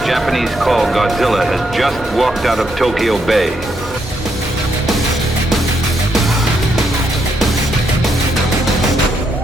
Monster the Japanese call Godzilla has just walked out of Tokyo Bay.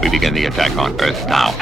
We begin the attack on Earth now.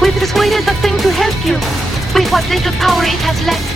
We persuaded the thing to help you with what little power it has left.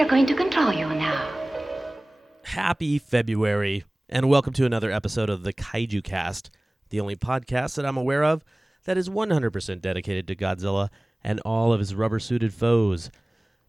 Are going to control you now. Happy February, and welcome to another episode of the Kaiju Cast, the only podcast that I'm aware of that is 100% dedicated to Godzilla and all of his rubber suited foes.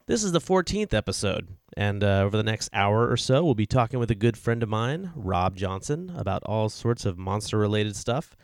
This is the 14th episode, and uh, over the next hour or so, we'll be talking with a good friend of mine, Rob Johnson, about all sorts of monster related stuff.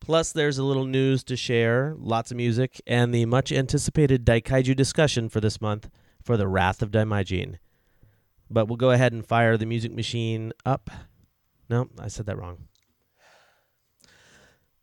Plus, there's a little news to share, lots of music, and the much anticipated Daikaiju discussion for this month for the Wrath of Daimajin. But we'll go ahead and fire the music machine up. No, I said that wrong.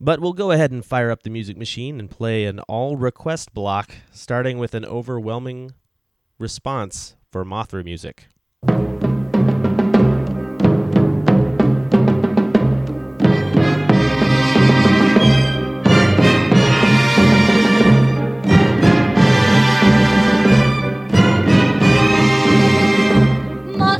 But we'll go ahead and fire up the music machine and play an all request block, starting with an overwhelming response for Mothra music.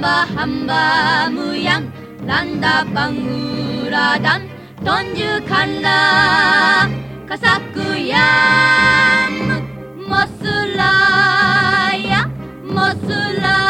hamba-hambamu yang landa pangura dan tunjukkanlah kesaktianmu Mosulaya, Mosula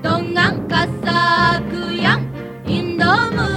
Dongang kasaku yang indomu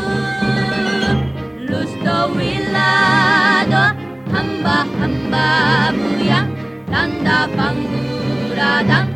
Lusto wilado hamba-hambamu yang landa pangura dan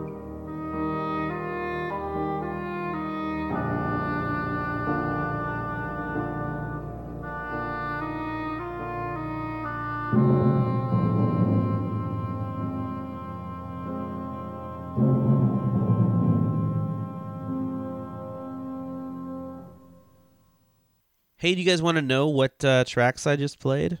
Hey, do you guys want to know what uh, tracks I just played?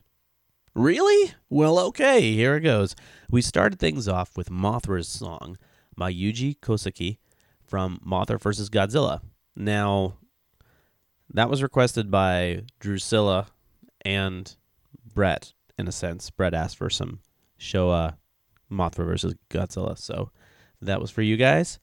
Really? Well, okay, here it goes. We started things off with Mothra's song, Mayuji Kosaki, from Mothra vs. Godzilla. Now, that was requested by Drusilla and Brett, in a sense. Brett asked for some Showa Mothra vs. Godzilla, so that was for you guys.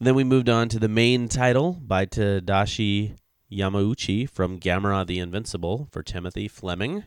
Then we moved on to the main title by Tadashi Yamauchi from Gamera the Invincible for Timothy Fleming.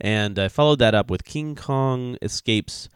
And I followed that up with King Kong Escapes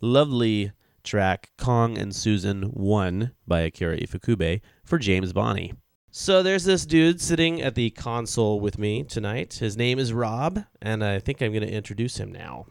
lovely track Kong and Susan 1 by Akira Ifukube for James Bonney. So there's this dude sitting at the console with me tonight. His name is Rob, and I think I'm going to introduce him now.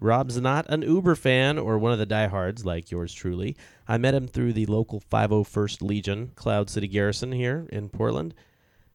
Rob's not an Uber fan or one of the diehards like yours truly. I met him through the local 501st Legion Cloud City Garrison here in Portland.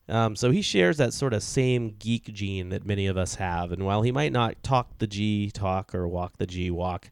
Um, so he shares that sort of same geek gene that many of us have. And while he might not talk the G talk or walk the G walk,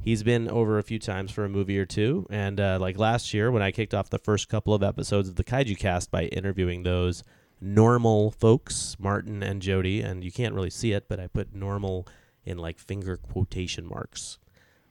he's been over a few times for a movie or two. And uh, like last year, when I kicked off the first couple of episodes of the Kaiju Cast by interviewing those normal folks, Martin and Jody, and you can't really see it, but I put normal in like finger quotation marks.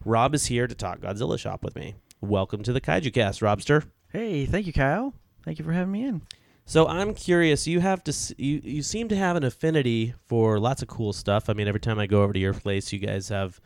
Rob is here to talk Godzilla Shop with me. Welcome to the Kaiju Cast, Robster. Hey, thank you, Kyle. Thank you for having me in. So I'm curious. You have to. You you seem to have an affinity for lots of cool stuff. I mean, every time I go over to your place, you guys have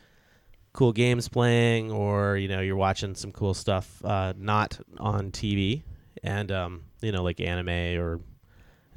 cool games playing, or you know, you're watching some cool stuff uh, not on TV, and um, you know, like anime or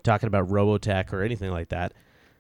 talking about Robotech or anything like that.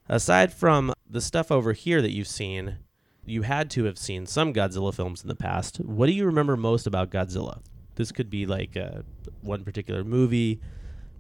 Aside from the stuff over here that you've seen, you had to have seen some Godzilla films in the past. What do you remember most about Godzilla? This could be like uh, one particular movie,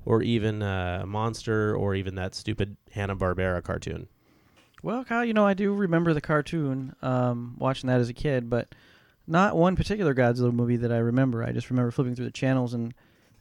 or even uh, a monster, or even that stupid Hanna Barbera cartoon. Well, Kyle, you know, I do remember the cartoon, um, watching that as a kid, but not one particular Godzilla movie that I remember. I just remember flipping through the channels and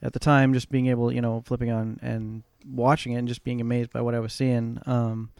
at the time just being able, you know, flipping on and watching it and just being amazed by what I was seeing. Um,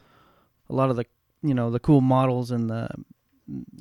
a lot of the, you know, the cool models and the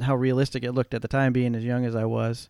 how realistic it looked at the time, being as young as I was,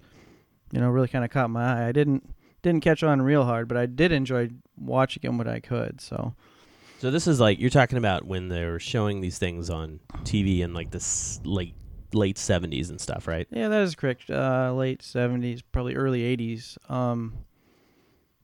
you know, really kind of caught my eye. I didn't didn't catch on real hard, but I did enjoy watching them when I could. So. So this is like you're talking about when they were showing these things on TV in like the s- late late 70s and stuff, right? Yeah, that is correct. Uh, late seventies, probably early eighties. Um,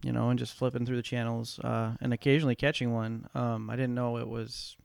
you know, and just flipping through the channels uh, and occasionally catching one. Um, I didn't know it was,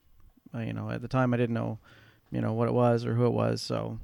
uh, you know, at the time I didn't know, you know, what it was or who it was. So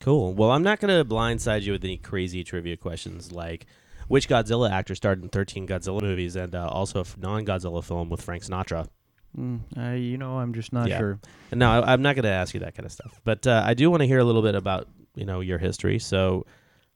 Cool. Well, I'm not going to blindside you with any crazy trivia questions like which Godzilla actor starred in 13 Godzilla movies and uh, also a non-Godzilla film with Frank Sinatra. mm, uh, you know, I'm just not Yeah. sure. No, I, I'm not going to ask you that kind of stuff. But uh, I do want to hear a little bit about you know your history. So,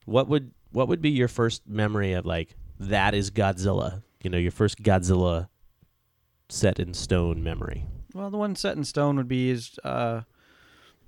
what would what would be your first memory of like that is Godzilla? You know, your first Godzilla set in stone memory. Well, the one set in stone would be is, uh,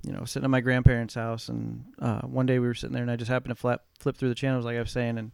you know, sitting at my grandparents' house, and uh, one day we were sitting there, and I just happened to flap, flip through the channels, like I was saying, and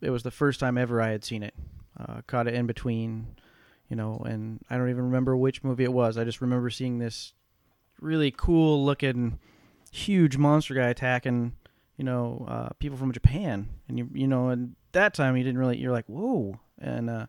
it was the first time ever I had seen it. Uh, caught it in between, you know, and I don't even remember which movie it was. I just remember seeing this really cool looking, huge monster guy attacking, you know, uh, people from Japan, and you, you know, and that time you didn't really, you're like, whoa, and uh,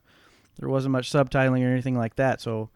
there wasn't much subtitling or anything like that, so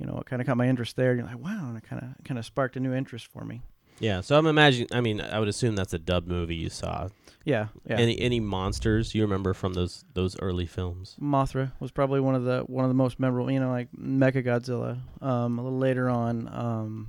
you know, it kind of caught my interest there. You're like, wow, and it kind of kind of sparked a new interest for me. Yeah. So I'm imagining. I mean, I would assume that's a dub movie you saw. Yeah, yeah. Any any monsters you remember from those those early films? Mothra was probably one of the one of the most memorable. You know, like Mecha Godzilla. Um, a little later on, um,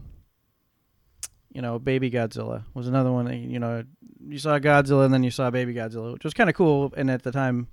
you know, Baby Godzilla was another one. That, you know, you saw Godzilla and then you saw Baby Godzilla, which was kind of cool. And at the time,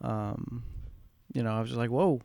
um, you know, I was just like, whoa,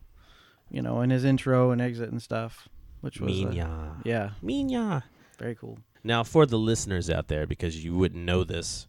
you know, in his intro and exit and stuff, which was uh, Minya. yeah, Minya. very cool. Now, for the listeners out there, because you wouldn't know this,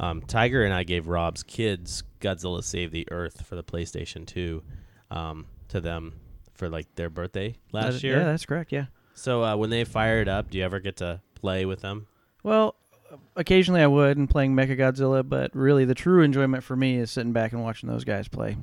um, Tiger and I gave Rob's kids Godzilla Save the Earth for the PlayStation 2 um, to them for like their birthday last That- year. yeah, that's correct. Yeah. So uh, when they fire it up, do you ever get to play with them? Well, occasionally I would and playing Mecha Godzilla, but really the true enjoyment for me is sitting back and watching those guys play.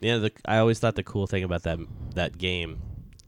Yeah, the, I always thought the cool thing about that that game,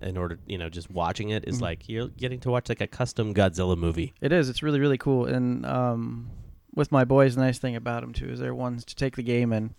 in order you know just watching it, is Mhm. like you're getting to watch like a custom Godzilla movie. It is. It's really really cool. And um, with my boys, the nice thing about them too is they're ones to take the game and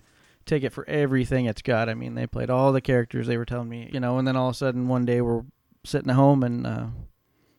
take it for everything it's got. I mean, they played all the characters they were telling me, you know, and then all of a sudden one day we're sitting at home and uh,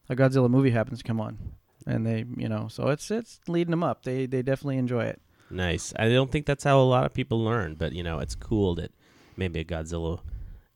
a Godzilla movie happens to come on, and they, you know, so it's it's leading them up. They they definitely enjoy it. Nice. I don't think that's how a lot of people learn, but you know, it's cool that maybe a Godzilla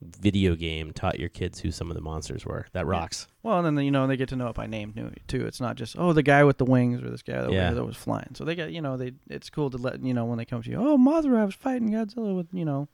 video game taught your kids who some of the monsters were. That rocks. Well, and then you know they get to know it by name too- too. It's not just oh the guy with the wings or this guy that, Yeah. that was flying. So they get you know they it's cool to let you know when they come to you. Oh, Mothra was fighting Godzilla with you know.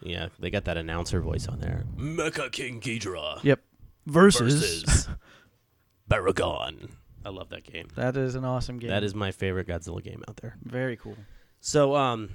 Yeah, they got that announcer voice on there. Mecha King Ghidorah Yep. Versus. versus Baragon. I love that game. That is an awesome game. That is my favorite Godzilla game out there. very cool. So, um,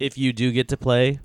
if you do get to play,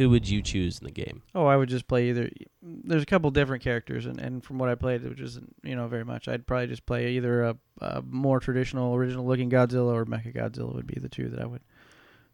who would you choose in the game? Oh, I would just play either. There's a couple different characters, and, and from what I played, which isn't you know very much, I'd probably just play either a, a more traditional, original looking Godzilla or Mecha Godzilla would be the two that I would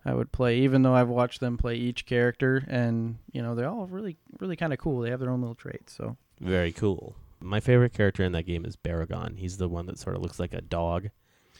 I would play. Even though I've watched them play each character, and you know they're all really really kind of cool. They have their own little traits. So Very cool. My favorite character in that game is Baragon. He's the one that sort of looks like a dog.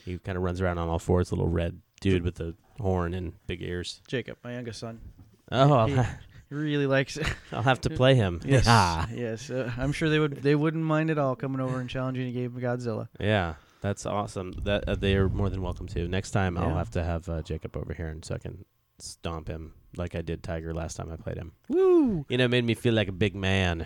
He kind of runs around on all fours, little red dude with the horn and big ears. Jacob, my youngest son, Oh, I'll, he, ha- really likes it. I'll have to play him. yes, Ah. yes. Uh, I'm sure they would they wouldn't mind at all coming over and challenging a game of Godzilla. Yeah, that's awesome. That uh, they are more than welcome to. Next time, I'll have to have uh, Jacob over here, and so I can stomp him like I did Tiger last time I played him. Woo! You know, it made me feel like a big man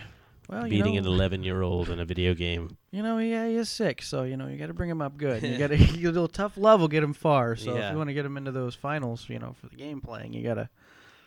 Well, you beating know, an 11 year old in a video game. You know, yeah, he is sick, so you know you got to bring him up good. You got to a little tough love will get him far. So Yeah. if you want to get him into those finals, you know, for the game playing, you got to.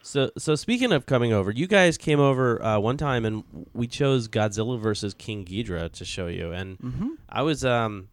So, so speaking of coming over, you guys came over uh, one time, and we chose Godzilla versus King Ghidorah to show you. And Mm-hmm. I was, um,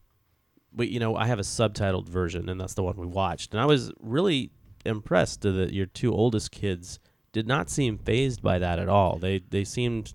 but you know, I have a subtitled version, and that's the one we watched. And I was really impressed that your two oldest kids did not seem phased by that at all. They they seemed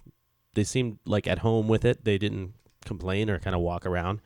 they seemed like at home with it. They didn't complain or kind of walk around.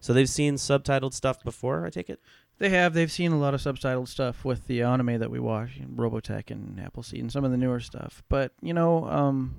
So they've seen subtitled stuff before. I take it. They have. They've seen a lot of subtitled stuff with the anime that we watch, Robotech and Appleseed, and some of the newer stuff. But you know, um,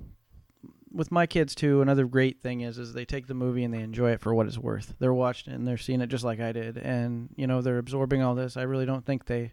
with my kids too, another great thing is is they take the movie and they enjoy it for what it's worth. They're watching it and they're seeing it just like I did, and you know they're absorbing all this. I really don't think they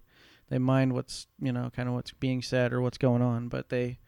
they mind what's you know kind of what's being said or what's going on, but they,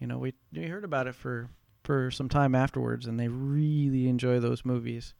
you know, we we heard about it for for some time afterwards, and they really enjoy those movies.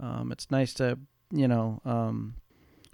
Um, it's nice to you know um,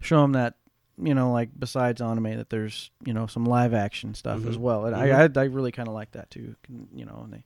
show them that you know like besides anime that there's you know some live action stuff as Mhm. well, and I, I I really kind of like that too. You know, and they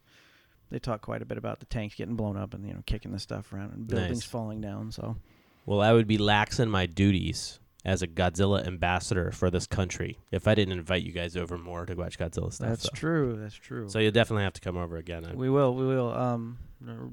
they talk quite a bit about the tanks getting blown up and you know kicking the stuff around and buildings Nice. falling down. So Well, I would be lax in my duties as a Godzilla ambassador for this country if I didn't invite you guys over more to watch Godzilla stuff. that's so. true. That's true. So you'll definitely have to come over again. I- We will. We will. Um,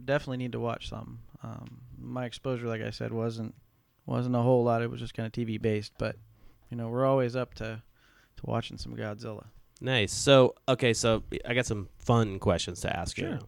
definitely need to watch some. Um, my exposure, like I said, wasn't wasn't a whole lot. It was just kind of TV based. But you know, we're always up to to watching some Godzilla. Nice. So okay, so I got some fun questions to ask you. Sure.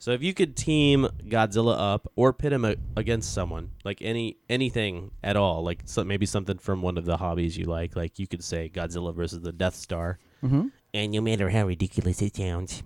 So if you could team Godzilla up or pit him a- against someone, like any anything at all, like so maybe something from one of the hobbies you like, like you could say Godzilla versus the Death Star, Mm-hmm. and no matter how ridiculous it sounds,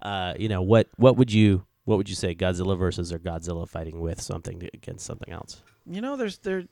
uh, you know what what would you what would you say Godzilla versus or Godzilla fighting with something to, against something else? You know, there's there.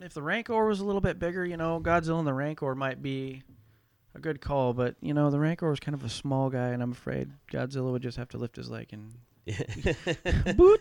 If the Rancor was a little bit bigger, you know, Godzilla and the Rancor might be a good call. But you know, the Rancor is kind of a small guy, and I'm afraid Godzilla would just have to lift his leg and boot.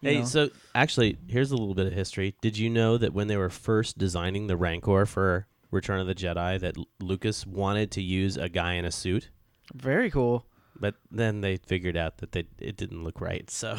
Hey, know. so actually, here's a little bit of history. Did you know that when they were first designing the Rancor for Return of the Jedi, that Lucas wanted to use a guy in a suit, very cool. But then they figured out that they, it didn't look right, so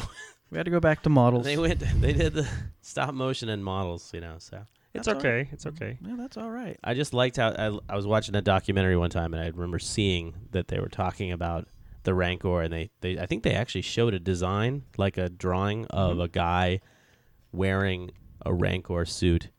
We had to go back to models. they went. They did the stop motion and models, you know. So it's That's okay. right. It's okay. Yeah, that's all right. I just liked how I, I was watching a documentary one time, and I remember seeing that they were talking about the Rancor, and they, they I think they actually showed a design, like a drawing of Mm-hmm. a guy wearing a Rancor suit.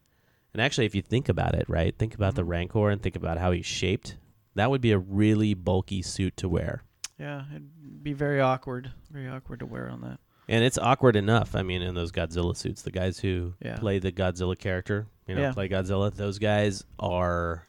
And actually, if you think about it, right, think about the Mhm. Rancor and think about how he's shaped. That would be a really bulky suit to wear, Yeah, it'd be very awkward. Very awkward to wear on that. and it's awkward enough. I mean, in those Godzilla suits, the guys who Yeah. play the Godzilla character, you know, Yeah. play Godzilla. Those guys are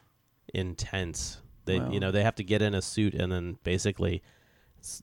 intense. They, you know, they have to get in a suit and then basically,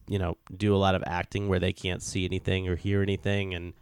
you know, do a lot of acting where they can't see anything or hear anything, and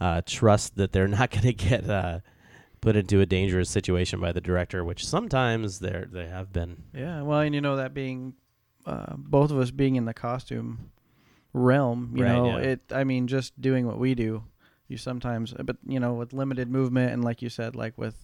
uh, trust that they're not going to get uh, put into a dangerous situation by the director, which sometimes they they have been. Yeah, well, and you know that being uh, both of us being in the costume realm, you Right, know, yeah. it. I mean, just doing what we do, you sometimes, but you know, with limited movement and like you said, like with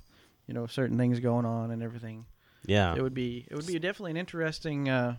you know certain things going on and everything, Yeah. it would be it would be definitely an interesting uh,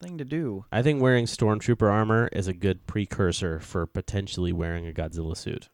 thing to do. I think wearing stormtrooper armor is a good precursor for potentially wearing a Godzilla suit.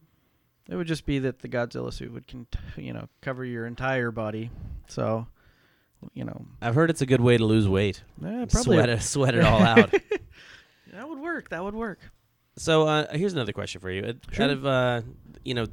It would just be that the Godzilla suit would, con- you know, cover your entire body. So, you know, I've heard it's a good way to lose weight. eh, probably sweat it, sweat it all out. that would work. That would work. So uh, here's another question for you. Sure. Out of uh, you know, I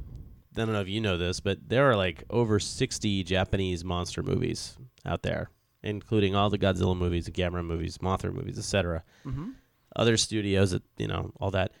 don't know if you know this, but there are like over 60 Japanese monster movies out there, including all the Godzilla movies, the Gamera movies, Mothra movies, etc. Mm-hmm. Other studios, that you know, all that.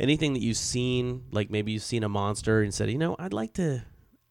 Anything that you've seen, like maybe you've seen a monster and said, you know, I'd like to,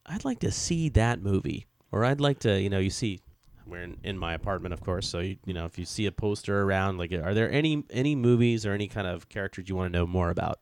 I'd like to see that movie, or I'd like to, you know, you see. We're in, in my apartment, of course. So you, you know, if you see a poster around, like, are there any any movies or any kind of characters you want to know more about?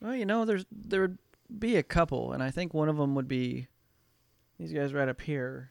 Well, you know, there's there would be a couple, and I think one of them would be these guys right up here.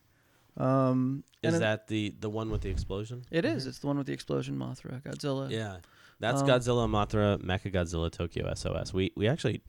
Um, Is that the the one with the explosion? It is. It's the one with the explosion, Mothra, Godzilla. Yeah, that's Um, Godzilla, Mothra, Mecha Godzilla, Tokyo SOS. We we actually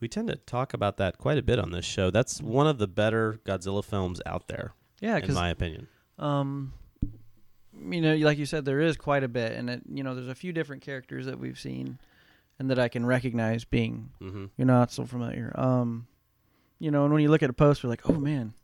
we tend to talk about that quite a bit on this show. That's one of the better Godzilla films out there, Yeah, in my opinion. Um, you know, like you said, there is quite a bit, and it, you know, there's a few different characters that we've seen, and that I can recognize being hmm you're not so familiar. Um, you know, and when you look at a poster, like, oh man,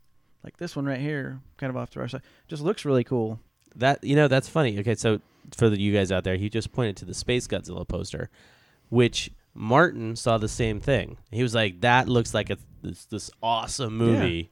like this one right here, kind of off to our side, just looks really cool. That you know that's funny. Okay, so for the, you guys out there, he just pointed to the Space Godzilla poster, which Martin saw the same thing. He was like, "That looks like a, this this awesome movie,"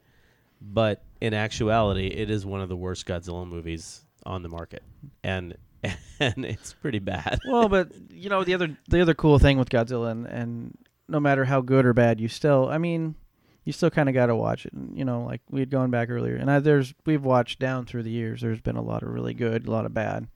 but in actuality, it is one of the worst Godzilla movies on the market, and and it's pretty bad. well, but you know the other the other cool thing with Godzilla, and, and no matter how good or bad, you still, I mean, you still kind of got to watch it. And, you know, like we had gone back earlier, and I, there's we've watched down through the years. There's been a lot of really good, a lot of bad,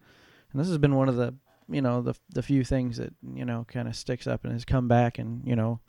and this has been one of the you know the the few things that you know kind of sticks up and has come back, and you know,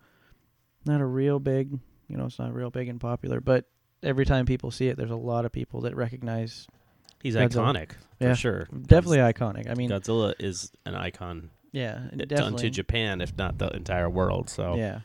not a real big, you know, it's not real big and popular, but every time people see it, there's a lot of people that recognize. He's Godzilla. iconic for Yeah, sure. Definitely iconic. I mean, Godzilla is an icon yeah, done to Japan, if not the entire world. So Yeah.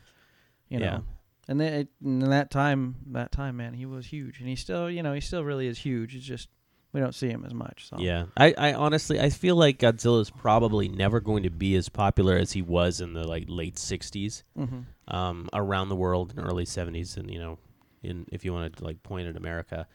You know. Yeah. And then it, in that time, that time, man, he was huge, and he still, you know, he still really is huge. It's just we don't see him as much. So Yeah, I, I honestly I feel like Godzilla is probably never going to be as popular as he was in the like late '60s, Mhm. um, around the world in early '70s, and you know, in if you want to like point at America,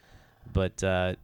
but uh,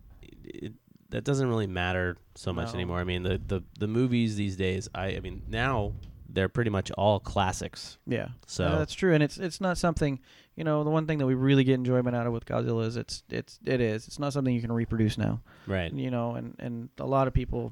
it, that doesn't really matter so much No. anymore. I mean, the, the the movies these days, I I mean now they're pretty much all classics. Yeah. So Uh, that's true, and it's it's not something. You know, the one thing that we really get enjoyment out of with Godzilla is it's it's it is it's not something you can reproduce now. right, You know, and and a lot of people,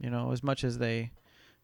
you know, as much as they,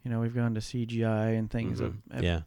you know, we've gone to CGI and things. Mhm. Have, have- yeah.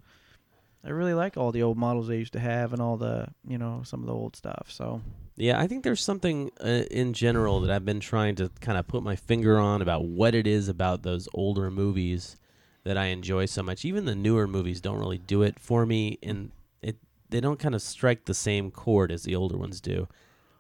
I really like all the old models they used to have and all the you know some of the old stuff. So Yeah, I think there's something uh, in general that I've been trying to kind of put my finger on about what it is about those older movies that I enjoy so much. Even the newer movies don't really do it for me, and it they don't kind of strike the same chord as the older ones do.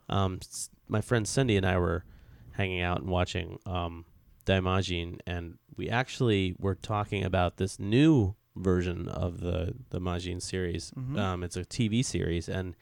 Um, my friend Cindy and I were hanging out and watching um, Daimajin, and we actually were talking about this new version of the the Majin series. Mhm. Um, it's a TV series, and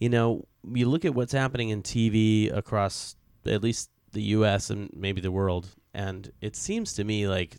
you know, you look at what's happening in TV across at least the U.S. and maybe the world, and it seems to me like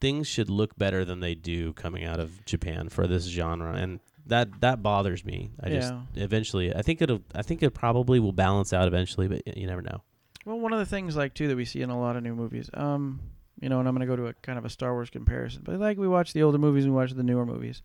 things should look better than they do coming out of Japan for this genre, and that that bothers me. I just eventually, I think it'll, I think it probably will balance out eventually, but you never know. Well, one of the things like too that we see in a lot of new movies, um, you know, and I'm going to go to a kind of a Star Wars comparison, but like we watch the older movies, we watch the newer movies.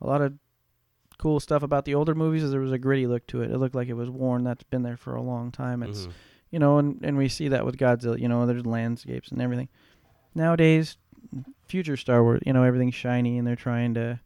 A lot of cool stuff about the older movies is there was a gritty look to it. It looked like it was worn. That's been there for a long time. It's Mhm. you know, and and we see that with Godzilla. You know, there's landscapes and everything. Nowadays, future Star Wars, you know, everything's shiny and they're trying to.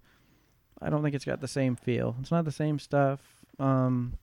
I don't think it's got the same feel. It's not the same stuff. Um,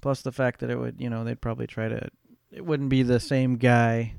plus the fact that it would, you know, they'd probably try to. It wouldn't be the same guy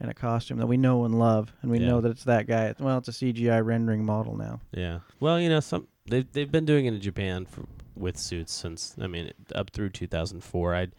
in a costume that we know and love, and we Yeah. know that it's that guy. Well, it's a CGI rendering model now. Yeah. Well, you know, some they've they've been doing it in Japan for with suits since I mean up through 2004. I'd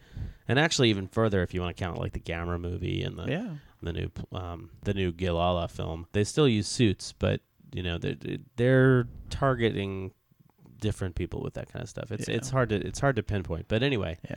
and actually even further if you want to count like the Gamera movie and the Yeah. the new um, the new Guilala film. They still use suits, but you know they're they're targeting different people with that kind of stuff. It's Yeah. it's hard to it's hard to pinpoint. But anyway, Yeah.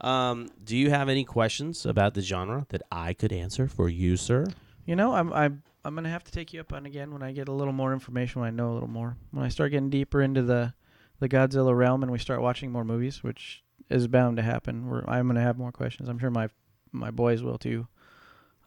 Um, do you have any questions about the genre that I could answer for you, sir? You know, I'm I'm I'm gonna have to take you up on again when I get a little more information, when I know a little more, when I start getting deeper into the the Godzilla realm, and we start watching more movies, which is bound to happen. Where I'm gonna have more questions. I'm sure my my boys will too.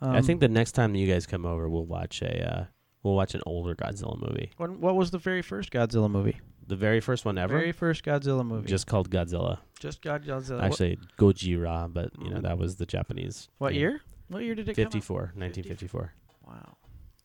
Um, I think the next time you guys come over, we'll watch a uh, we'll watch an older Godzilla movie. When, what was the very first Godzilla movie? The very first one ever, Very first Godzilla movie. just called Godzilla. just Godzilla. Actually, Gojira, but you know that was the Japanese. what, what year? What year did it come 54, 1954. Wow,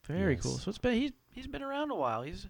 very cool. So it's been he's he's been around a while. He's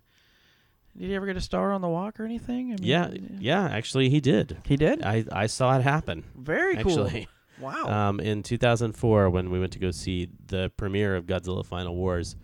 did he ever get a star on the walk or anything? I mean, Yeah, yeah. Actually, he did. he did. I I saw it happen. very cool. Actually, Wow. um, in 2004 when we went to go see the premiere of Godzilla Final Wars,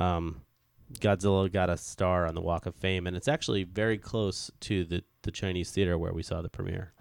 um, Godzilla got a star on the Walk of Fame, and it's actually very close to the the Chinese theater where we saw the premiere.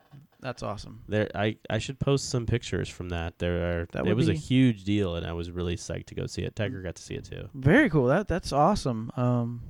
That's awesome. There, I, I should post some pictures from that. There are That it was a huge deal, and I was really psyched to go see it. Tiger got to see it too. Very cool. That that's awesome. Um,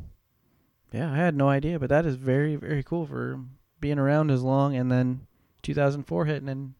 yeah, I had no idea, but that is very very cool for being around as long, and then 2004 hitting, and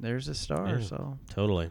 there's a star. Yeah. So Totally.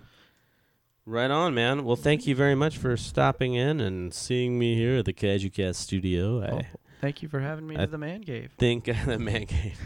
Right on, man. Well, thank you very much for stopping in and seeing me here at the Kaiju Cast studio. oh, I thank you for having me I to the man cave. think the man cave.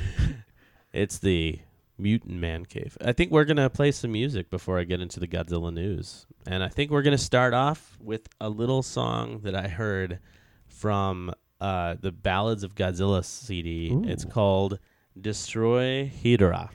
it's the mutant man cave. I think we're gonna play some music before I get into the Godzilla news, and I think we're gonna start off with a little song that I heard from uh, the Ballads of Godzilla CD. It's called "Destroy Hydra."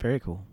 Very cool.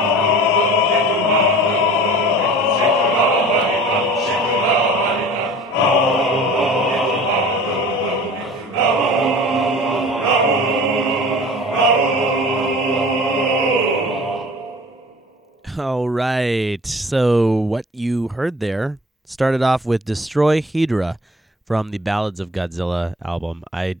Heard there started off with Destroy Hydra from the Ballads of Godzilla album. I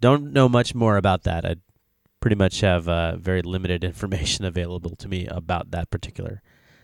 don't know much more about that. I pretty much have uh, very limited information available to me about that particular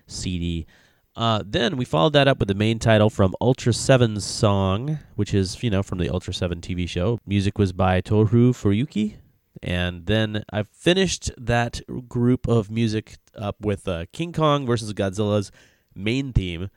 CD. Uh, then we followed that up with the main title from Ultra 7's song, which is, you know, from the Ultra 7 TV show. Music was by Toru Furuyuki. And then I finished that group of music up with uh, King Kong versus Godzilla's main theme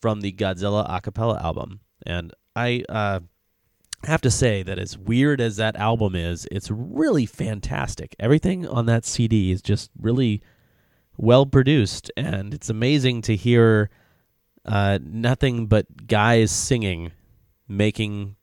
from the Godzilla a cappella album. And I uh, have to say that as weird as that album is, it's really fantastic. Everything on that CD is just really well produced, and it's amazing to hear uh, nothing but guys singing, making,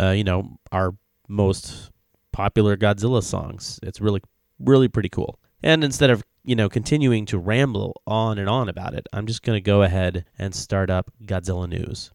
uh, you know, our most popular Godzilla songs. It's really, really pretty cool. And instead of, you know, continuing to ramble on and on about it, I'm just going to go ahead and start up Godzilla News.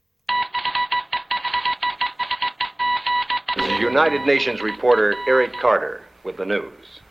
This is United Nations reporter Eric Carter with the news.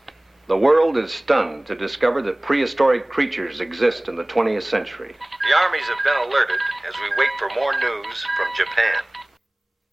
The world is stunned to discover that prehistoric creatures exist in the 20th century. The armies have been alerted as we wait for more news from Japan.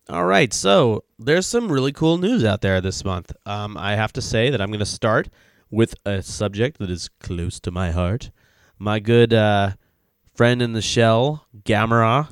All right, so there's some really cool news out there this month. Um, I have to say that I'm going to start with a subject that is close to my heart. My good uh, friend in the shell, Gamera.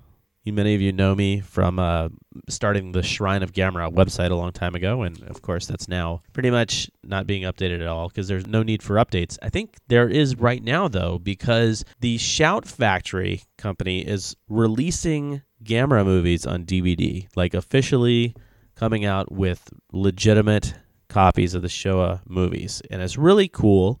You, many of you know me from uh, starting the Shrine of Gamera website a long time ago, and of course that's now pretty much not being updated at all because there's no need for updates. I think there is right now though because the Shout Factory company is releasing Gamera movies on DVD, like officially coming out with legitimate copies of the Showa movies. And it's really cool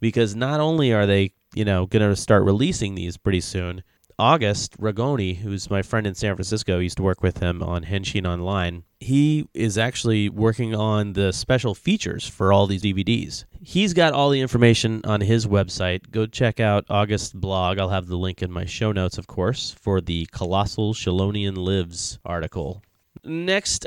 because not only are they, you know, going to start releasing these pretty soon, August Ragone, who's my friend in San Francisco, used to work with him on Henshin Online. He is actually working on the special features for all these DVDs. He's got all the information on his website. Go check out August's blog. I'll have the link in my show notes, of course, for the Colossal Shalonian Lives article. Next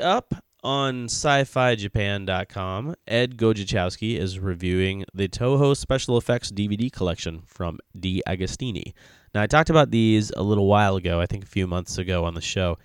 up on sci-fi-japan.com, Ed Godziszewski is reviewing the Toho Special Effects DVD collection from De Agostini. Now, I talked about these a little while ago, I think a few months ago on the show.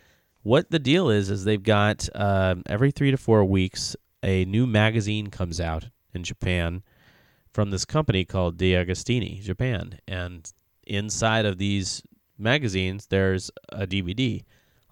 What the deal is, is they've got uh, every three to four weeks, a new magazine comes out in Japan from this company called De Agostini Japan. And inside of these magazines, there's a DVD.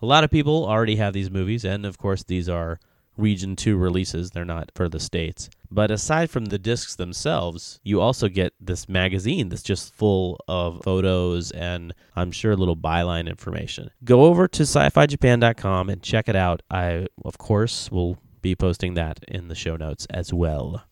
A lot of people already have these movies, and of course, these are Region 2 releases, they're not for the States. But aside from the discs themselves, you also get this magazine that's just full of photos and I'm sure a little byline information. Go over to sci fi japan.com and check it out. I, of course, will be posting that in the show notes as well.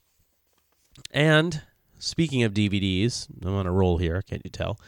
And speaking of DVDs, I'm on a roll here, can't you tell?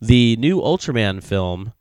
The new Ultraman film,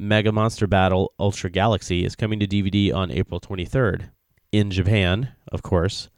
Mega Monster Battle Ultra Galaxy, is coming to DVD on April 23rd in Japan, of course.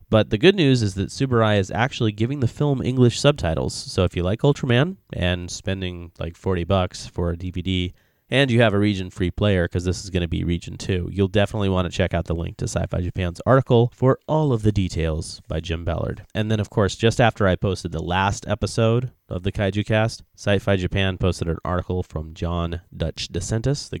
But the good news is that Tsuburaya is actually giving the film English subtitles. So if you like Ultraman and spending like 40 bucks for a DVD, and you have a region free player because this is going to be region 2, you'll definitely want to check out the link to Sci Fi Japan's article for all of the details by Jim Ballard. And then, of course, just after I posted the last episode of the Kaiju Cast, Sci Fi Japan posted an article from John Dutch DeSantis that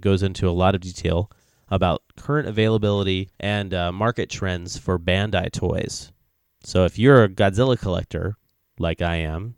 goes into a lot of detail about current availability and uh, market trends for Bandai toys. So if you're a Godzilla collector, like I am,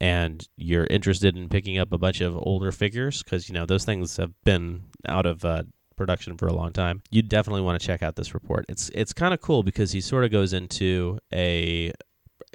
and you're interested in picking up a bunch of older figures, because you know those things have been out of uh, production for a long time, you definitely want to check out this report. It's it's kind of cool because he sort of goes into a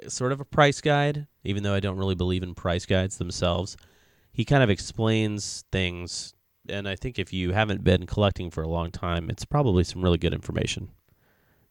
sort of a price guide, even though I don't really believe in price guides themselves. He kind of explains things and I think if you haven't been collecting for a long time, it's probably some really good information.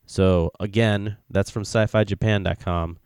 So again, that's from sci-fi-japan.com.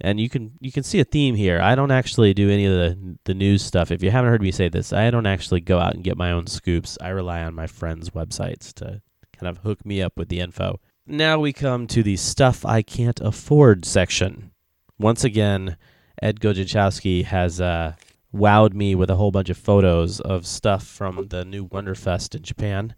And you can you can see a theme here. I don't actually do any of the the news stuff. If you haven't heard me say this, I don't actually go out and get my own scoops. I rely on my friends' websites to kind of hook me up with the info. Now we come to the stuff I can't afford section. Once again, Ed Godziszewski has uh, wowed me with a whole bunch of photos of stuff from the new Wonderfest in Japan.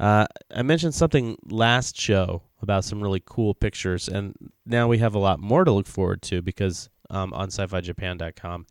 Uh, I mentioned something last show about some really cool pictures, and now we have a lot more to look forward to because um, on sci-fi-japan.com,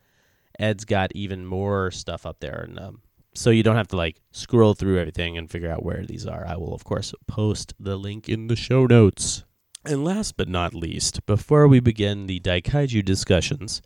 Ed's got even more stuff up there, and um, so you don't have to like scroll through everything and figure out where these are. I will, of course, post the link in the show notes. And last but not least, before we begin the Daikaiju discussions,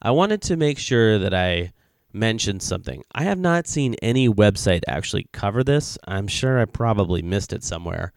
I wanted to make sure that I mentioned something. I have not seen any website actually cover this. I'm sure I probably missed it somewhere.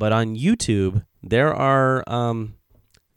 But on YouTube, there are um,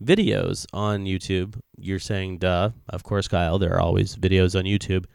videos on YouTube. You're saying, duh. Of course, Kyle, there are always videos on YouTube.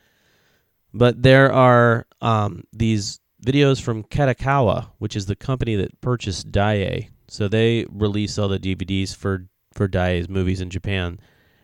But there are um, these videos from Kadokawa, which is the company that purchased Daiei. So they release all the DVDs for, for Daiei's movies in Japan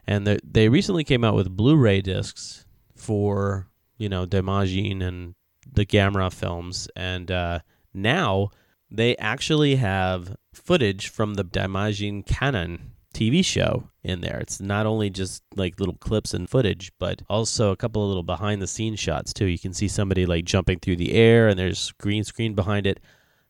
and they recently came out with Blu-ray discs for you know Daimajin and the Gamera films, and uh, now they actually have footage from the Daimajin Kanon TV show in there. It's not only just like little clips and footage, but also a couple of little behind the scenes shots too. You can see somebody like jumping through the air and there's green screen behind it.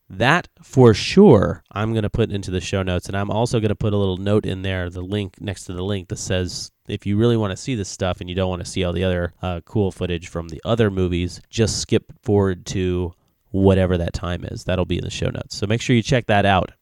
That for sure I'm going to put into the show notes. And I'm also going to put a little note in there, the link next to the link that says if you really want to see this stuff and you don't want to see all the other uh, cool footage from the other movies, just skip forward to whatever that time is. That'll be in the show notes. So make sure you check that out.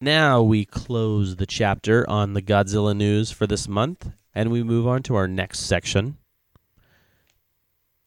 Now we close the chapter on the Godzilla news for this month and we move on to our next section.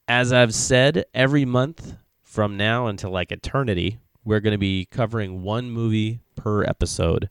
As I've said, every month from now until like eternity, we're going to be covering one movie per episode.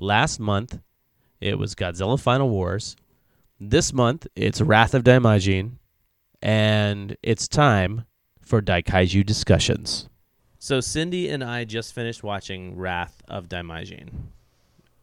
Last month, it was Godzilla Final Wars. This month, it's Wrath of Daimajin. And it's time for Daikaiju discussions. So, Cindy and I just finished watching Wrath of Daimajin.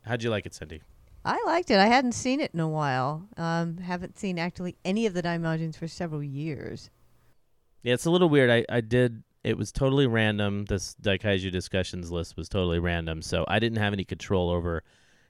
How'd you like it, Cindy? I liked it. I hadn't seen it in a while. Um, haven't seen actually any of the Daimajins for several years. Yeah, it's a little weird. I, I did it was totally random. This Daikaiju discussions list was totally random, so I didn't have any control over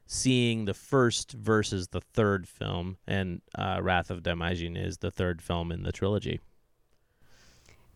seeing the first versus the third film, and uh, Wrath of Daimajin is the third film in the trilogy.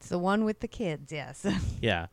It's the one with the kids, yes. yeah,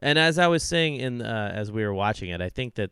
and as I was saying in uh, as we were watching it, I think that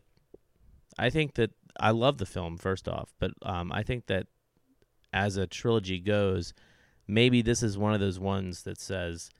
I think that I love the film first off, but um, I think that as a trilogy goes, maybe this is one of those ones that says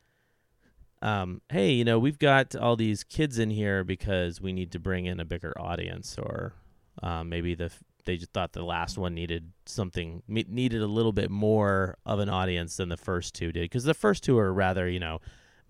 um, hey, you know, we've got all these kids in here because we need to bring in a bigger audience, or uh, maybe the they just thought the last one needed something needed a little bit more of an audience than the first two did, because the first two are rather, you know,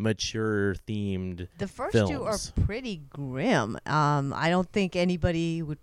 mature themed. The first films. two are pretty grim. Um, I don't think anybody would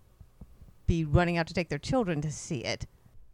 be running out to take their children to see it.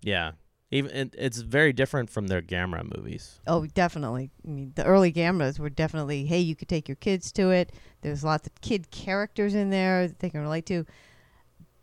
Yeah, even it, it's very different from their Gamera movies. Oh, definitely. I mean, the early Gameras were definitely, hey, you could take your kids to it. There's lots of kid characters in there that they can relate to.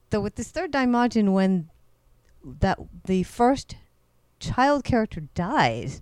Though with this third Daimajin, when that the first child character dies,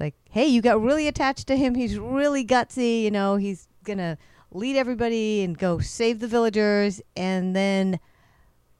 like, hey, you got really attached to him. He's really gutsy. You know, he's gonna lead everybody and go save the villagers, and then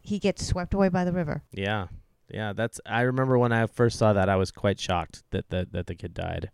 he gets swept away by the river. Yeah, yeah. That's. I remember when I first saw that, I was quite shocked that that, that the kid died.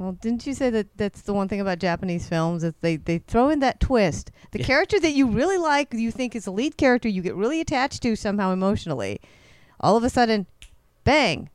Well, didn't you say that that's the one thing about Japanese films is they, they throw in that twist. The character that you really like, you think is the lead character, you get really attached to somehow emotionally. All of a sudden, bang,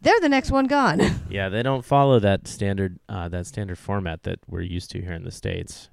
they're the next one gone. Yeah, they don't follow that standard uh, that standard format that we're used to here in the states.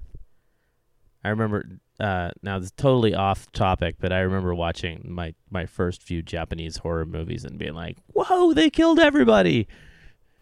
I remember uh, now this is totally off topic, but I remember watching my my first few Japanese horror movies and being like, "Whoa, they killed everybody!"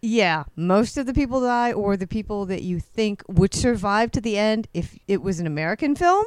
yeah, most of the people die, or the people that you think would survive to the end if it was an American film.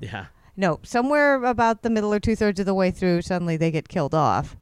Yeah, No, somewhere about the middle or two thirds of the way through, suddenly they get killed off.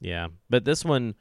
Yeah. But this one,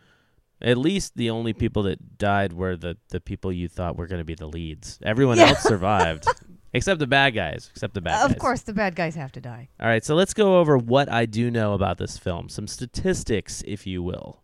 at least the only people that died were the the people you thought were going to be the leads. Everyone Yeah. else survived, except the bad guys. Except the bad of guys. Of course, the bad guys have to die. All right, so let's go over what I do know about this film, some statistics, if you will.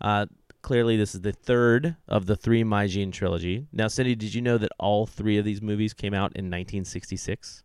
Uh, clearly, this is the third of the three Majin trilogy. Now, Cindy, did you know that all three of these movies came out in 1966?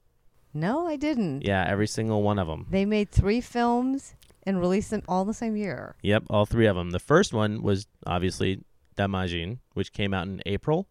No, I didn't. Yeah, every single one of them. They made three films and released them all the same year. Yep, all three of them. The first one was obviously Daimajin, which came out in April.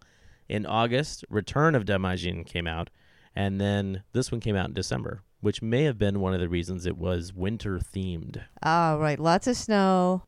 In August, Return of Daimajin came out, and then this one came out in December, which may have been one of the reasons it was winter themed. Ah, right. Lots of snow.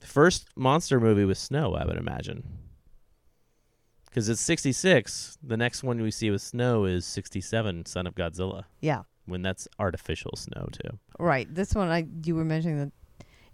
First monster movie with snow, I would imagine. Because it's 66. The next one we see with snow is 67, Son of Godzilla. Yeah. When that's artificial snow, too. Right. This one, I you were mentioning that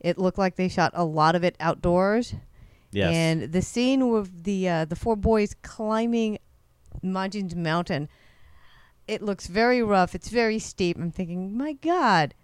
it looked like they shot a lot of it outdoors. Yes. And the scene with the uh, the four boys climbing Majin's mountain, it looks very rough. It's very steep. I'm thinking, my God,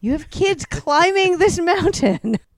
you have kids climbing this mountain.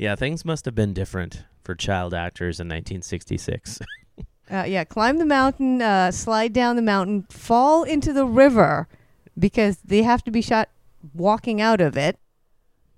Yeah, things must have been different for child actors in 1966. Uh, yeah, climb the mountain, uh, slide down the mountain, fall into the river because they have to be shot walking out of it.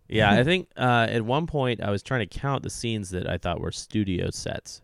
yeah, I think uh, at one point I was trying to count the scenes that I thought were studio sets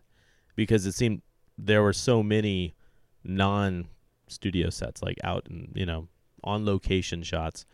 because it seemed there were so many non studio sets, like out and, you know, on location shots.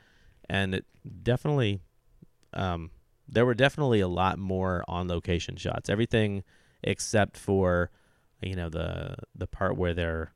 And it definitely, um, there were definitely a lot more on location shots. Everything except for, you know, the the part where they're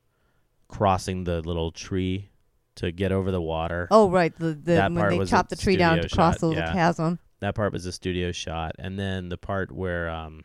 crossing the little tree to get over the water. Oh, right. The, the That when they chop the tree down to cross the little yeah. chasm. That part was a studio shot, and then the part where um,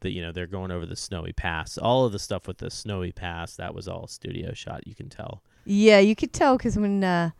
the you know they're going over the snowy pass. All of the stuff with the snowy pass that was all studio shot. You can tell. Yeah, you could tell because when uh,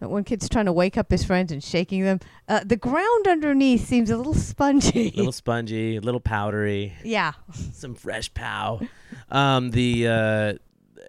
that one kid's trying to wake up his friends and shaking them, uh, the ground underneath seems a little spongy. A little spongy, a little powdery. yeah. Some fresh pow. Um, the uh,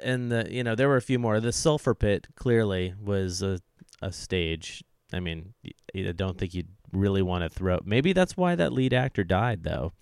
and the you know there were a few more. The sulfur pit clearly was a a stage. I mean, I don't think you'd really want to throw. Maybe that's why that lead actor died, though.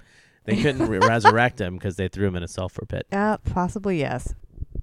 They couldn't re- resurrect him because they threw him in a sulfur pit. Uh, possibly yes.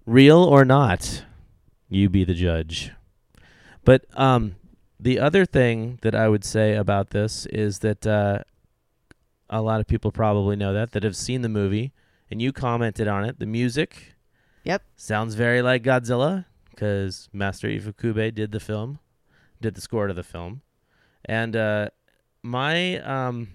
real or not, you be the judge. But um, the other thing that I would say about this is that uh, a lot of people probably know that that have seen the movie, and you commented on it. The music, Yep. sounds very like Godzilla because Master Ifukube did the film, did the score to the film, and uh, my um,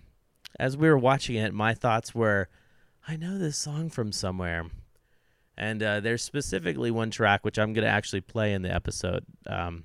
as we were watching it, my thoughts were, I know this song from somewhere. And uh, there's specifically one track which I'm to actually play in the episode um,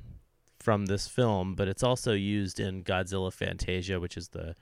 from this film, but it's also used in Godzilla Fantasia, which is the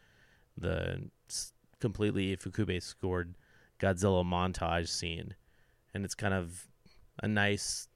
the completely Ifukube scored Godzilla montage scene, and it's kind of a nice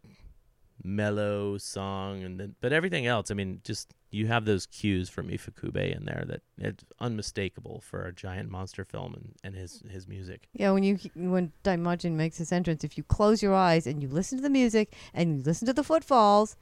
mellow song, and then but everything else, I mean, just you have those cues from Ifukube in there that it's unmistakable for a giant monster film and, and his his music. Yeah, when you when Daimajin makes his entrance, if you close your eyes and you listen to the music and you listen to the footfalls,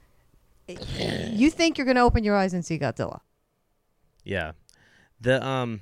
it- you think you're going to open your eyes and see Godzilla. Yeah. The um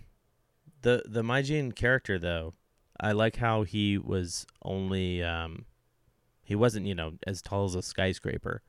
the the Majin character though, I like how he was only um he wasn't, you know, as tall as a skyscraper.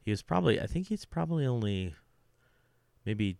He was probably I think he's probably only maybe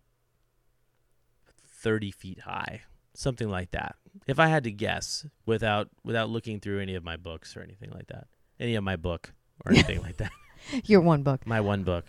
30 feet high, something like that. If I had to guess without without looking through any of my books or anything like that. Any of my book or anything like that. Your one book. My one book.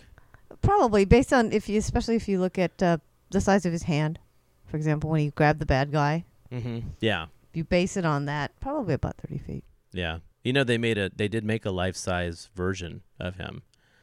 Probably based on if you, especially if you look at uh, the size of his hand, for example, when he grabbed the bad guy. Mhm. Yeah. You base it on that, probably about thirty feet. Yeah. You know they made a they did make a life size version of him.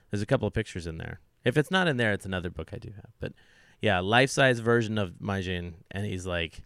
There's a couple of pictures in there. If it's not in there, it's another book I do have. But yeah, life size version of Majin and he's like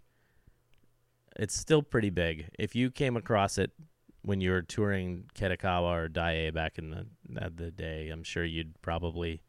it's still pretty big. If you came across it when you were touring Kadokawa or Daiei back in the uh, the day, I'm sure you'd probably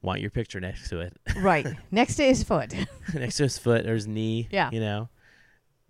want your picture next to it. Right next to his foot. next to his foot or his knee. Yeah. You know,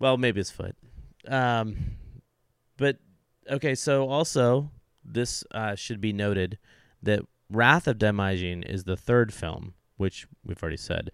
well, maybe his foot. Um, but okay, so also this uh, should be noted that Wrath of Daimajin is the third film, which we've already said.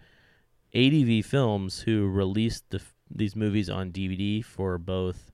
ADV Films, who released the, these movies on DVD for both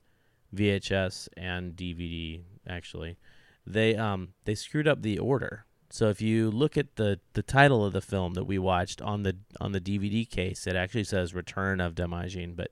VHS and DVD, actually, they um they screwed up the order. So if you look at the, the title of the film that we watched on the on the DVD case, it actually says Return of Daimajin, but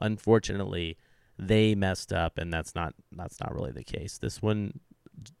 unfortunately they messed up and that's not that's not really the case. This one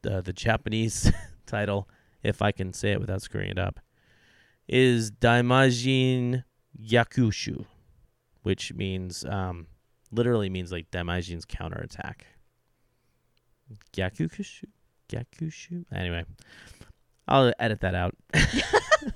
uh, the Japanese title, if I can say it without screwing it up, is Daimajin Yakushu, which means um literally means like Daimajin's counterattack. Yakushu, Yakushu. Anyway, I'll edit that out.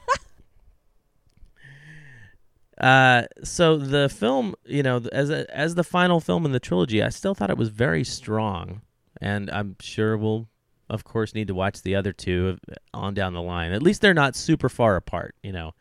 uh, so the film, you know, as a, as the final film in the trilogy, I still thought it was very strong, and I'm sure we'll, of course, need to watch the other two on down the line. At least they're not super far apart, you know.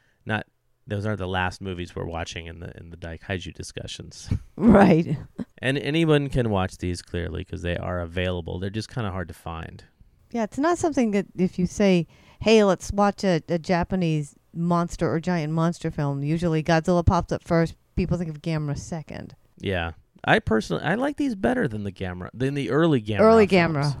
Not those aren't the last movies we're watching in the in the Daikaiju discussions. Right. And anyone can watch these clearly because they are available. They're just kind of hard to find. Yeah, it's not something that if you say, "Hey, let's watch a, a Japanese monster or giant monster film," usually Godzilla pops up first. People think of Gamera second. Yeah. I personally I like these better than the Gamera than the early Gamera. Early films. Gamera,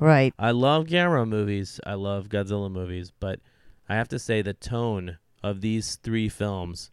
right. I love Gamera movies. I love Godzilla movies, but I have to say the tone of these three films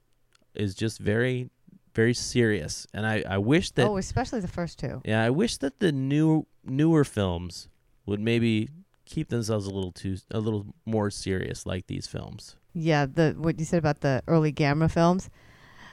is just very very serious. And I, I wish that oh, especially the first two. Yeah, I wish that the new newer films would maybe keep themselves a little too a little more serious like these films. Yeah, the what you said about the early Gamera films,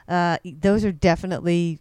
uh, those are definitely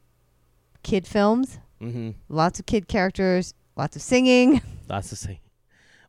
kid films. Mhm. Lots of kid characters, lots of singing. Lots to say.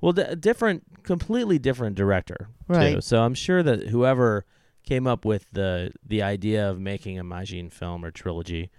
Well, d- different, completely different director too. So I'm sure that whoever came up with the the idea of making a Majin film or trilogy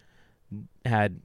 had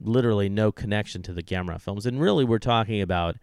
literally no connection to the Gamera films. And really, we're talking about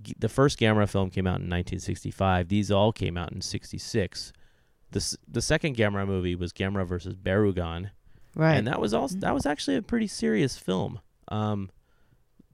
g- the first Gamera film came out in 1965. These all came out in 66. The the second Gamera movie was Gamera versus Barugon. Right. And that was also that was actually a pretty serious film. Um,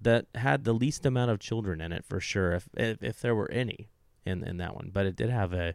that had the least amount of children in it for sure, if if, if there were any in in that one. But it did have a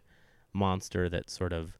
monster that sort of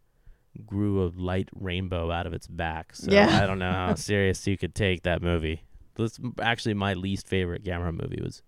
grew a light rainbow out of its back. So Yeah. I don't know how serious you could take that movie. This actually my least favorite Gamera movie was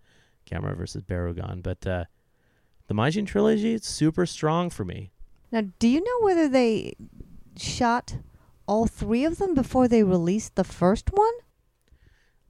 Gamera versus Barugon, but uh, the Majin trilogy it's super strong for me. Now, do you know whether they shot all three of them before they released the first one?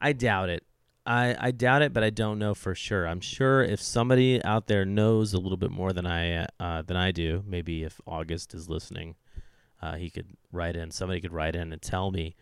I doubt it. I, I doubt it, but I don't know for sure. I'm sure if somebody out there knows a little bit more than I uh, than I do, maybe if August is listening, uh, he could write in. Somebody could write in and tell me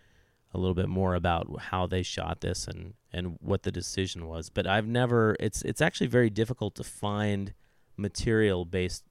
a little bit more about how they shot this and, and what the decision was. But I've never. It's it's actually very difficult to find material based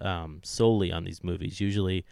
um, solely on these movies. Usually,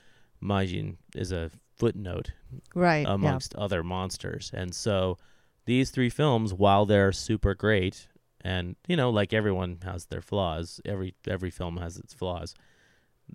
Majin is a footnote Right, yeah. amongst other monsters, and so these three films, while they're super great, and you know, like everyone has their flaws. Every every film has its flaws.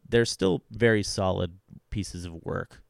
They're still very solid pieces of work,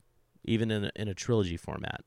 even in a, in a trilogy format.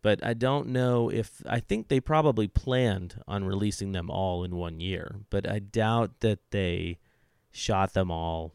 But I don't know if I think they probably planned on releasing them all in one year, but I doubt that they shot them all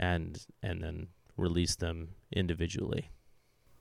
and and then release them individually.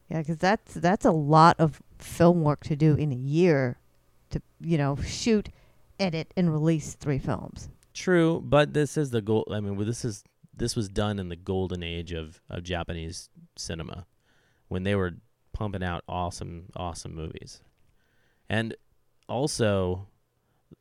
Yeah, because that's that's a lot of film work to do in a year, to you know shoot, edit, and release three films. True, but this is the goal. I mean, well, this is this was done in the golden age of of Japanese cinema, when they were pumping out awesome, awesome movies, and also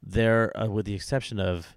there, uh, with the exception of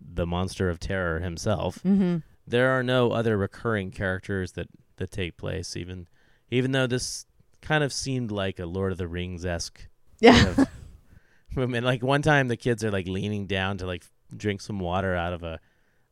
the monster of terror himself, Mhm. There are no other recurring characters that that take place. Even even though this kind of seemed like a Lord of the Rings esque Yeah. movement. Like one time, the kids are like leaning down to like drink some water out of a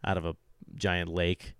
out of a giant lake.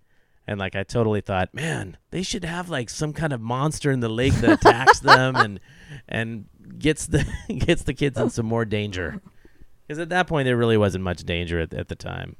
And like I totally thought, man, they should have like some kind of monster in the lake that attacks them and and gets the gets the kids in some more danger. Because at that point, there really wasn't much danger at, at the time.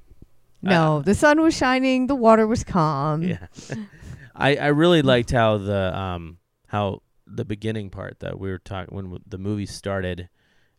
No, the sun was shining, the water was calm. Yeah. I, I really liked how the um how the beginning part that we were talking when the movie started,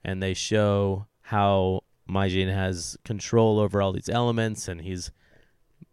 and they show how Majin has control over all these elements, and he's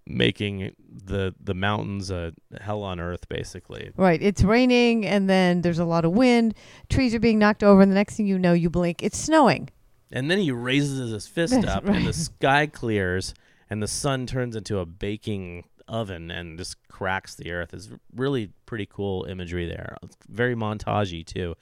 making the the mountains a hell on earth, basically. Right. It's raining, and then there's a lot of wind. Trees are being knocked over, and the next thing you know, you blink, it's snowing. And then he raises his fist That's up, and the sky clears, and the sun turns into a baking oven and just cracks the earth. It's really pretty cool imagery there. It's very montagey too.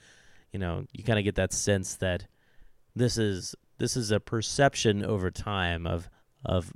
You know, you kind of get that sense that this is this is a perception over time of of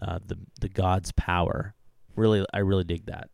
uh, the the god's power. Really, I really dig that.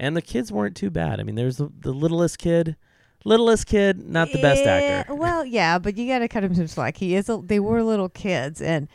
And the kids weren't too bad. I mean, there's the, the littlest kid, littlest kid, not the best actor. Well, yeah, but you got to cut him some slack. He is. A, they were little kids, and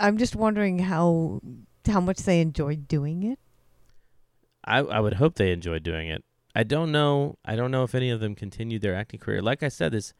I'm just wondering how how much they enjoyed doing it. I, I would hope they enjoyed doing it. I don't know. I don't know if any of them continued their acting career. Like I said, this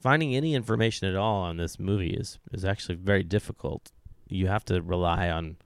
finding any information at all on this movie is is actually very difficult. You have to rely on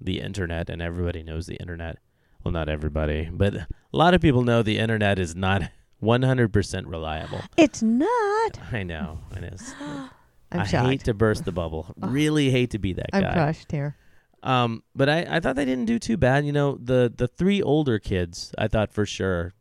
the internet, and everybody knows the internet. Well, not everybody, but a lot of people know the internet is not 100% reliable. It's not. I know. It is. I'm I shocked. hate to burst the bubble. Really hate to be that guy. I'm crushed here. Um, but I, I thought they didn't do too bad. You know, the the three older kids, I thought for sure,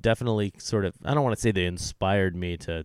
definitely sort of. I don't want to say they inspired me to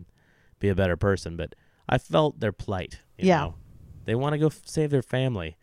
be a better person, but I felt their plight. you Yeah. know. they want to go f- save their family.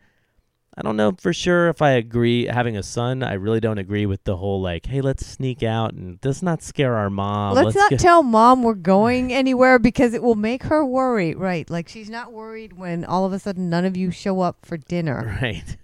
I don't know for sure if I agree having a son. I really don't agree with the whole like, hey, let's sneak out and let's not scare our mom. Let's, not get- tell mom we're going anywhere because it will make her worry. Right. Like she's not worried when all of a sudden none of you show up for dinner. Right.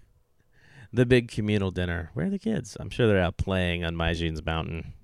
The big communal dinner. Where are the kids? I'm sure they're out playing on Majin's mountain.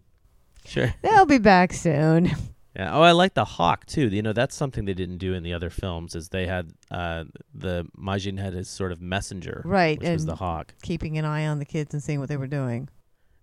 Sure. They'll be back soon. Yeah. Oh, I like the hawk too. You know, that's something they didn't do in the other films. Is they had uh, the Majin had his sort of messenger, Right. Which was the hawk. Keeping an eye on the kids and seeing what they were doing.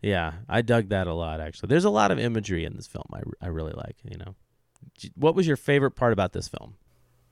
Yeah, I dug that a lot. Actually, there's a lot of imagery in this film. I, I really like. You know, what was your favorite part about this film?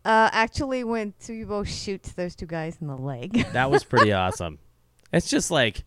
Uh, actually, when Tsuyubo shoots those two guys in the leg. That was pretty awesome. It's just like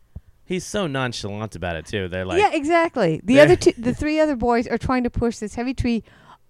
he's so nonchalant about it too. They're like, yeah, exactly. The other two, the three other boys are trying to push this heavy tree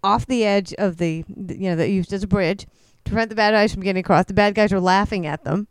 off the edge of the, you know, that used as a bridge to prevent the bad guys from getting across. The bad guys are laughing at them.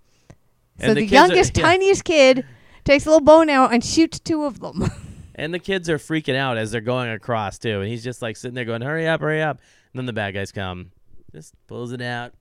So And the, the kids are- youngest, yeah. tiniest kid takes a little bow arrow and shoots two of them. And the kids are freaking out as they're going across too, and he's just like sitting there going, "Hurry up, hurry up!" And then the bad guys come, just pulls it out,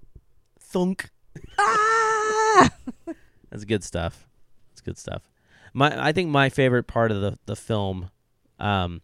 thunk. ah! That's good stuff. That's good stuff. My, I think my favorite part of the the film, um,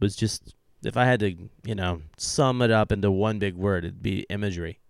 was just if I had to, you know, sum it up into one big word, it'd be imagery.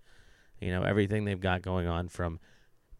You know, everything they've got going on from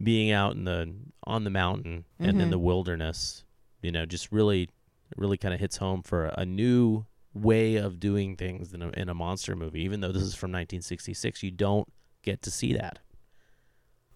being out in the on the mountain and in Mhm. the wilderness. You know, just really, really kind of hits home for a, a new way of doing things in a, in a monster movie. Even though this is from 1966, you don't get to see that.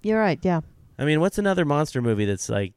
You're right. Yeah. I mean, what's another monster movie that's like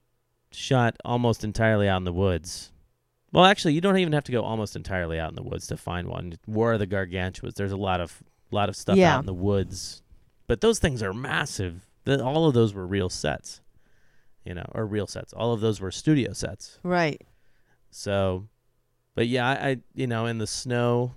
shot almost entirely out in the woods? Well, actually, you don't even have to go almost entirely out in the woods to find one. War of the Gargantuas. There's a lot of lot of stuff Yeah. out in the woods. But those things are massive. The, all of those were real sets, you know, or real sets. All of those were studio sets. Right. So, but yeah, I, I you know, in the snow,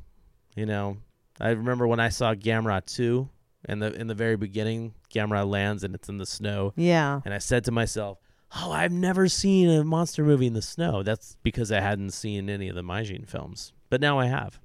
you know, I remember when I saw Gamera 2 and the in the very beginning, Gamera lands and it's in the snow. Yeah. And I said to myself, "Oh, I've never seen a monster movie in the snow." That's because I hadn't seen any of the Majin films. But now I have.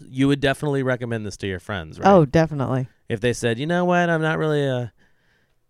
You would definitely recommend this to your friends, right? Oh, definitely. If they said, "You know what? I'm not really uh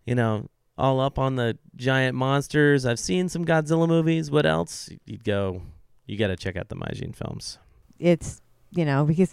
you know, all up on the giant monsters. I've seen some Godzilla movies. What else?" You'd go, "You got to check out the Majin films." It's you know because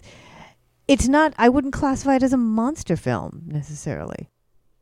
it's not. I wouldn't classify it as a monster film necessarily.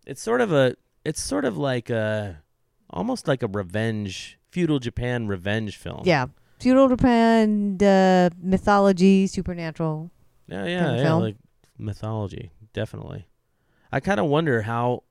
It's sort of a it's sort of like a almost like a revenge feudal Japan revenge film. Yeah, feudal Japan, uh, mythology, supernatural. Yeah, yeah, kind of yeah, film. like mythology, definitely. I kind of wonder how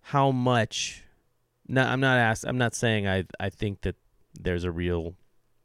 how much. No, I'm not ask. I'm not saying I I think that there's a real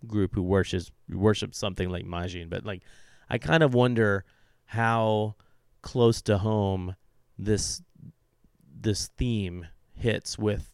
group who worships worships something like Majin, but like I kind of wonder how close to home this this theme hits with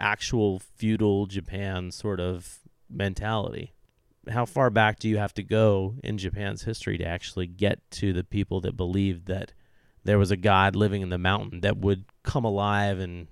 actual feudal Japan sort of mentality how far back do you have to go in Japan's history to actually get to the people that believed that there was a god living in the mountain that would come alive and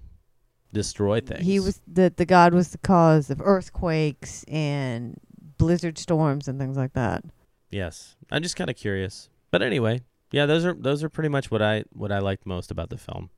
destroy things? He was the the god was the cause of earthquakes and blizzard storms and things like that. Yes, I'm just kind of curious. But anyway, yeah, those are those are pretty much what I what I liked most about the film.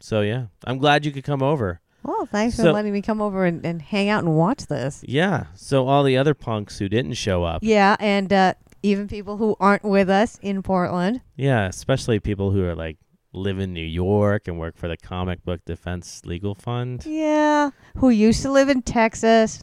So yeah, I'm glad you could come over. Well, thanks for letting me come over and, and hang out and watch this. Yeah, so all the other punks who didn't show up, Yeah, and uh, even people who aren't with us in Portland. yeah, especially people who are like live in New York and work for the Comic Book Defense Legal Fund. Yeah, who used to live in Texas.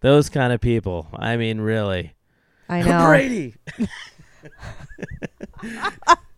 Those kind of people. I mean, really. I know. Brady.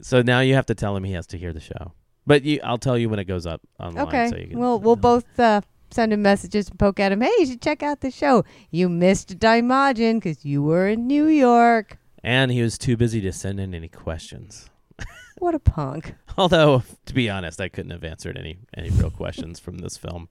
So now you have to tell him he has to hear the show. But you, I'll tell you when it goes up online. Okay. So you can, Well, we'll both uh, send him messages and poke at him. Hey, you should check out the show. You missed Daimajin because you were in New York. and he was too busy to send in any questions. What a punk. Although, to be honest, I couldn't have answered any any real questions from this film.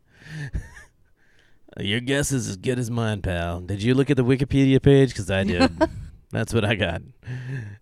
Your guess is as good as mine, pal. Did you look at the Wikipedia page? Because I did. that's what I got.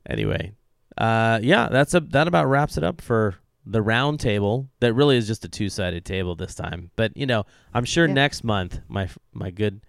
Anyway, uh, yeah, that's a that about wraps it up for the round table. That really is just a two sided table this time. But you know, I'm sure Yeah. next month my my good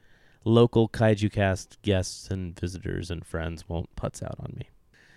local Kaiju Cast guests and visitors and friends won't putz out on me.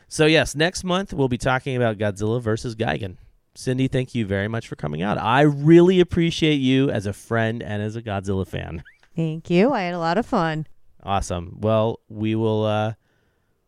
So yes, next month we'll be talking about Godzilla versus Gigan. Cindy, thank you very much for coming out. I really appreciate you as a friend and as a Godzilla fan. Thank you. I had a lot of fun. Awesome. Well, we will uh,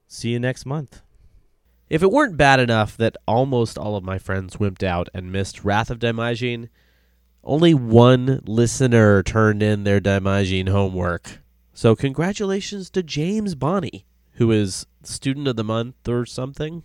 see you next month. If it weren't bad enough that almost all of my friends wimped out and missed Wrath of Daimajin, only one listener turned in their Daimajin homework. So congratulations to James Bonney, who is student of the month or something.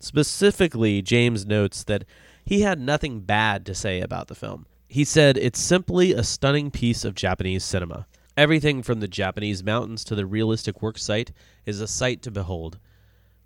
Specifically, James notes that he had nothing bad to say about the film. He said it's simply a stunning piece of Japanese cinema. Everything from the Japanese mountains to the realistic work site is a sight to behold.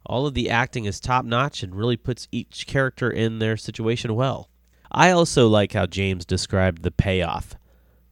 All of the acting is top notch and really puts each character in their situation well. I also like how James described the payoff.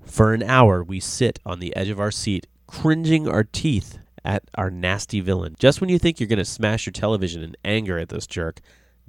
For an hour, we sit on the edge of our seat, cringing our teeth at our nasty villain. Just when you think you're going to smash your television in anger at this jerk,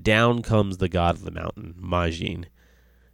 down comes the god of the mountain, Majin.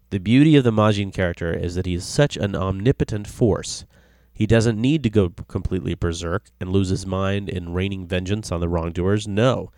The beauty of the Majin character is that he is such an omnipotent force. He doesn't need to go completely berserk and lose his mind in raining vengeance on the wrongdoers. No.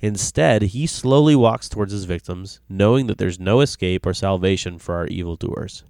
Instead, he slowly walks towards his victims, knowing that there's no escape or salvation for our evildoers.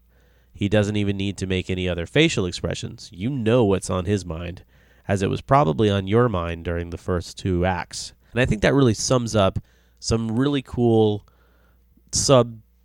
He doesn't even need to make any other facial expressions. You know what's on his mind, as it was probably on your mind during the first two acts. And I think that really sums up some really cool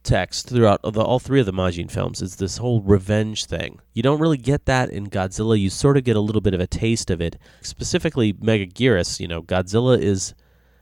subtext throughout the, all three of the Majin films. Is this whole revenge thing. You don't really get that in Godzilla. You sort of get a little bit of a taste of it. Specifically, Megaguirus, you know, Godzilla is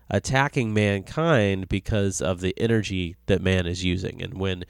attacking mankind because of the energy that man is using. And when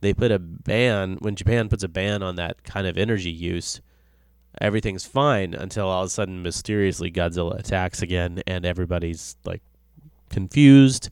they put a ban, when Japan puts a ban on that kind of energy use, everything's fine until all of a sudden mysteriously Godzilla attacks again and everybody's like confused.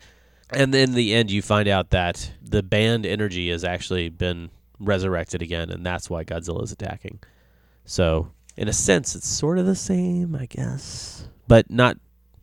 And then in the end you find out that the banned energy has actually been resurrected again and that's why Godzilla is attacking. So, in a sense it's sort of the same, I guess, but not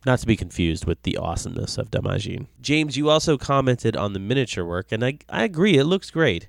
not to be confused with the awesomeness of Daimajin. James, you also commented on the miniature work and I I agree it looks great.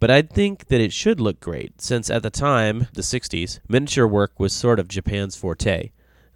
But I think that it should look great, since at the time, the 60s, miniature work was sort of Japan's forte.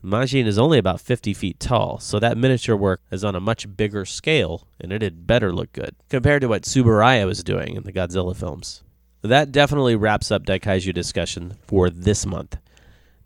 Majin is only about 50 feet tall, so that miniature work is on a much bigger scale, and it had better look good, compared to what Tsuburaya was doing in the Godzilla films. That definitely wraps up Daikaiju discussion for this month.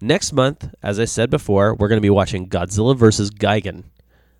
Next month, as I said before, we're going to be watching Godzilla vs. Gigan,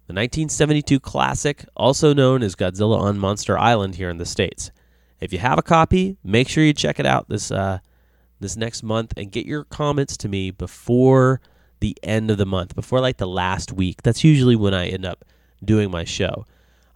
the 1972 classic, also known as Godzilla on Monster Island here in the States. If you have a copy, make sure you check it out this uh, this next month and get your comments to me before the end of the month, before like the last week. That's usually when I end up doing my show.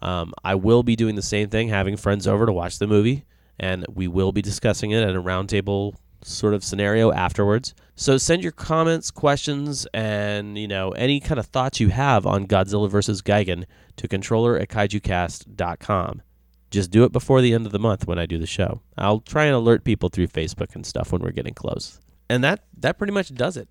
Um, I will be doing the same thing, having friends over to watch the movie, and we will be discussing it at a roundtable sort of scenario afterwards. So send your comments, questions, and you know any kind of thoughts you have on Godzilla vs. Gigan to controller at kaijucast.com just do it before the end of the month when I do the show. I'll try and alert people through Facebook and stuff when we're getting close. And that that pretty much does it.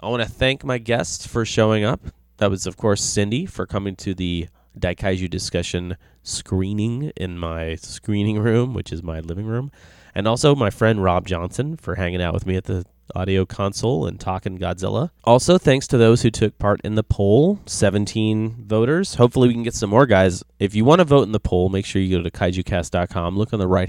I want to thank my guests for showing up. That was of course Cindy for coming to the Daikaiju discussion screening in my screening room, which is my living room, and also my friend Rob Johnson for hanging out with me at the audio console and talking Godzilla. Also, thanks to those who took part in the poll 17 voters. Hopefully, we can get some more guys. If you want to vote in the poll, make sure you go to kaijucast.com, look on the right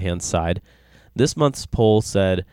hand side. This month's poll said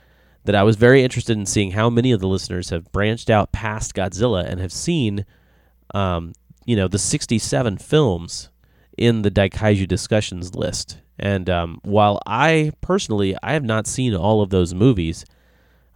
that I was very interested in seeing how many of the listeners have branched out past Godzilla and have seen, um, you know, the 67 films in the Daikaiju discussions list. And um, while I personally, I have not seen all of those movies,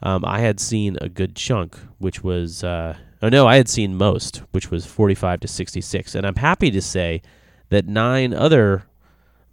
um, I had seen a good chunk, which was, uh, oh no, I had seen most, which was 45 to 66. And I'm happy to say that nine other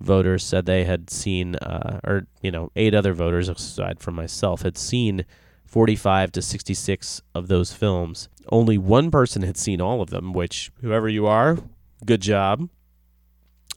voters said they had seen, uh, or, you know, eight other voters, aside from myself, had seen 45 to 66 of those films. Only one person had seen all of them, which, whoever you are, good job.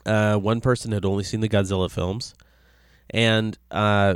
Uh, one person had only seen the Godzilla films. And, uh,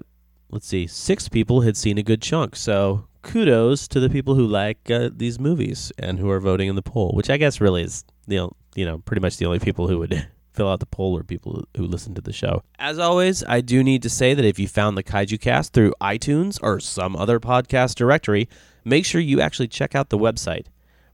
let's see, six people had seen a good chunk. So kudos to the people who like uh, these movies and who are voting in the poll, which I guess really is you know you know pretty much the only people who would fill out the poll or people who listen to the show. As always, I do need to say that if you found the Kaiju Cast through iTunes or some other podcast directory, make sure you actually check out the website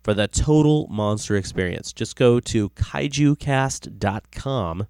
for the total monster experience. Just go to kaijucast.com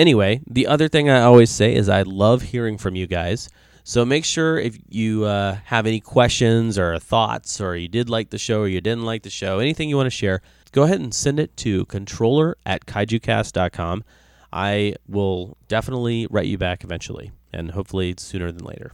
Anyway, the other thing I always say is I love hearing from you guys. So make sure if you uh, have any questions or thoughts, or you did like the show or you didn't like the show, anything you want to share, go ahead and send it to controller at kaijucast.com. I will definitely write you back eventually, and hopefully sooner than later.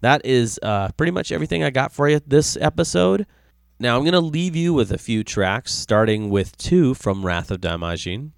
That is uh, pretty much everything I got for you this episode. Now I'm going to leave you with a few tracks, starting with two from Wrath of Daimajin.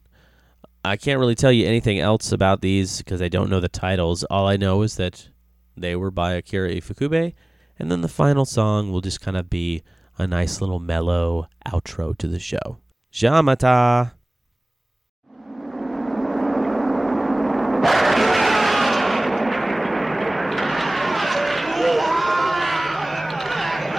I can't really tell you anything else about these because I don't know the titles. All I know is that they were by Akira Ifukube, and then the final song will just kind of be a nice little mellow outro to the show. Jamata!